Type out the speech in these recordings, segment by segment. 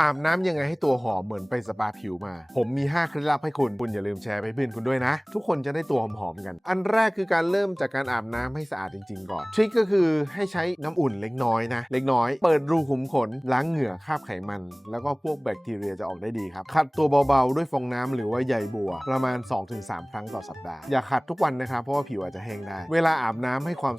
อาบน้ำยังไงให้ตัวหอมเหมือนไปสปาผิวมา ผมมี 5 เคล็ดลับให้คุณ คุณอย่าลืมแชร์ไปเพื่อนคุณด้วยนะ ทุกคนจะได้ตัวหอมๆกัน อันแรกคือการเริ่มจากการอาบน้ำให้สะอาดจริง ๆ ก่อน ทริคก็คือให้ใช้น้ำอุ่นเล็กน้อยนะ เล็กน้อย เปิดรูขุมขน ล้างเหงื่อคราบไขมัน แล้วก็พวกแบคทีเรียจะออกได้ดีครับ ขัดตัวเบาๆ ด้วยฟองน้ำหรือว่าใยบัว ประมาณ 2-3 ครั้งต่อสัปดาห์ อย่าขัดทุกวันนะครับ เพราะว่าผิวอาจจะแห้งได้ เวลาอาบน้ำให้ความ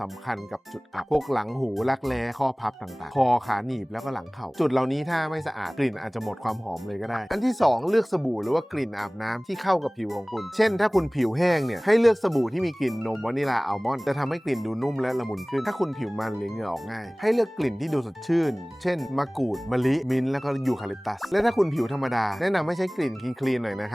สำคัญกับจุดอับ พวกหลังหู รักแร้ ข้อพับต่างๆ คอ ขาหนีบ แล้วก็หลังเข่า จุดเหล่านี้ถ้าไม่สะอาดกลิ่นอาจจะหมดความหอมเลยก็ได้ อันที่ 2 เลือกสบู่หรือว่ากลิ่นอาบน้ำที่เข้ากับผิวของคุณ เช่น ถ้าคุณผิวแห้งเนี่ยให้เลือกสบู่ที่มีกลิ่นนมวานิลาอัลมอนด์จะทำให้กลิ่นดูนุ่มและละมุนขึ้น ถ้าคุณผิวมันหรือเหงื่อออกง่าย ให้เลือกกลิ่นที่ดูสดชื่น เช่นมะกรูดมะลิมินแล้วก็ยูคาลิปตัส และถ้าคุณผิวธรรมดาแนะนำให้ใช้กลิ่นคลีนๆหน่อยนะค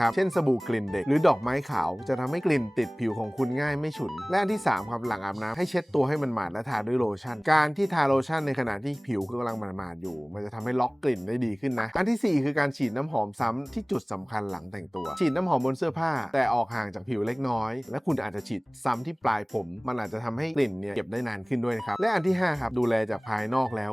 รับเช่นสบู่กลิ่นเด็กหรือดอกไม้ขาว จะทำให้กลิ่นติดผิวของคุณง่ายไม่ฉุน และอันที่สามครับหลังอาบน้ำให้เช็ดตัวให้มันหมาดและทาด้วยโลชั่น การที่ทาโลชั่นในขณะที่ผิวกำลังหมาดๆอยู่ มันจะทำให้ล็อกกลิ่นได้ดีขึ้นนะ อันที่สี่คือการฉีดน้ำหอมซ้ำที่จุดสำคัญหลังแต่งตัว ฉีดน้ำหอมบนเสื้อผ้า แต่ออกห่างจากผิวเล็กน้อย และคุณอาจจะฉีดซ้ำที่ปลายผม มันอาจจะทำให้กลิ่นเนี่ยเก็บได้นานขึ้นด้วยนะครับ และอันที่ห้าครับ ดูแลจากภายนอกแล้ว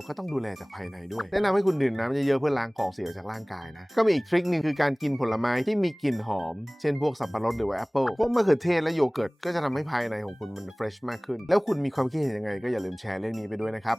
ก็ต้องดูแลจากภายในด้วย แนะนำให้คุณดื่มน้ำเยอะๆเพื่อล้างของเสียจากร่างกายนะ ก็มีอีกทริคหนึงคือการกินผลไม้ที่มีกลิ่นหอม เช่นพวกสับปะรดหรือว่าแอปเปิลพวกมะเขือเทศและโยเกิร์ตก็จะทำให้ภายในของคุณมันเฟรชมากขึ้น แล้วคุณมีความคิดเห็นยังไงก็อย่าลืมแชร์เรื่องนี้ไปด้วยนะครับ